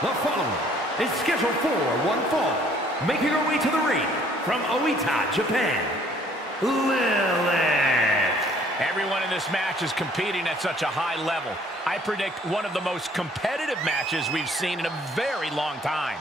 The following is scheduled for one fall, making her way to the ring from Oita, Japan, Lilith. Everyone in this match is competing at such a high level. I predict one of the most competitive matches we've seen in a very long time.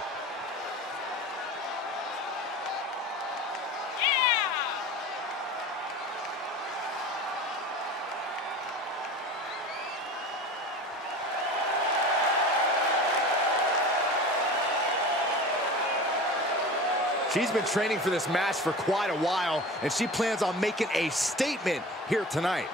She's been training for this match for quite a while, and she plans on making a statement here tonight.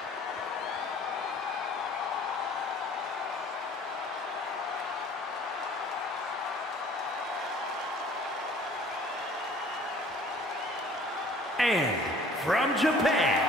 And from Japan,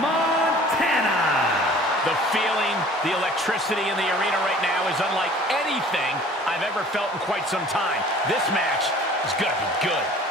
Montana. The feeling, the electricity in the arena right now is unlike anything I've ever felt in quite some time. This match is going to be good.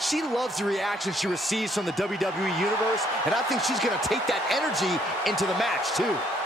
She loves the reaction she receives from the WWE Universe, and I think she's going to take that energy into the match, too.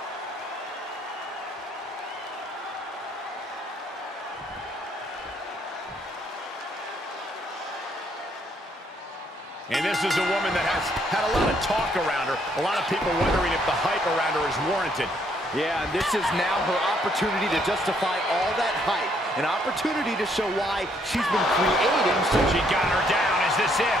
And this is a woman that has had a lot of talk around her. A lot of people wondering if the hype around her is warranted. Yeah, and this is now her opportunity to justify all that hype. An opportunity to show why she's been creating. She got her down. Is this it?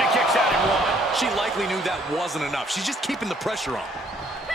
She kicks out in one. She likely knew that wasn't enough. She's just keeping the pressure on.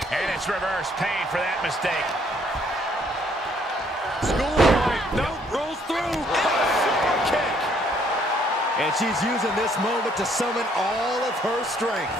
And it's reverse pain for that mistake. Schoolboy, no, And she's using this moment to summon all of her strength.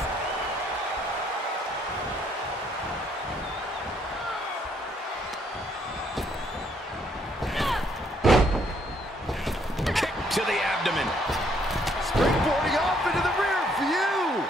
Kick to the abdomen. Springboarding off into the rear view.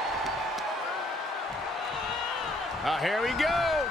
Uh, here we go.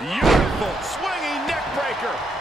Beautiful swinging neck breaker.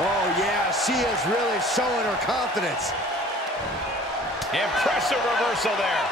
Oh, yeah, she is really showing her confidence. Impressive reversal there.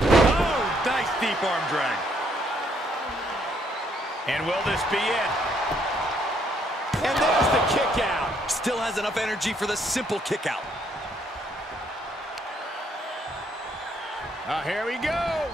Oh, nice deep arm drag. And will this be it? And there's the kick out. Still has enough energy for the simple kick out. Uh, here we go.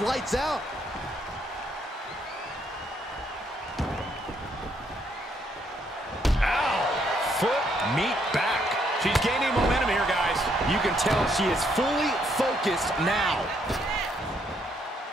Was lights out. Ow. Foot, meet back. She's gaining momentum here, guys. You can tell she is fully focused now.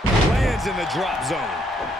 Lands in the drop zone.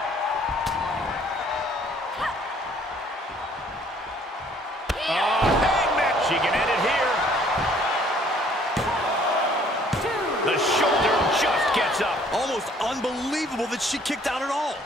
The shoulder just gets up. Almost unbelievable that she kicked out at all.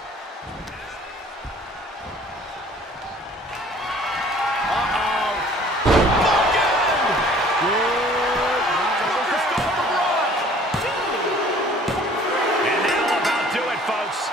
And that'll about do it, folks.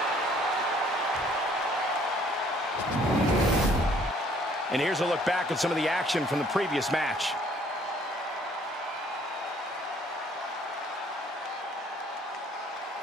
And here's a look back at some of the action from the previous match.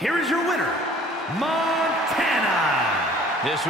Here is your winner, Montana. This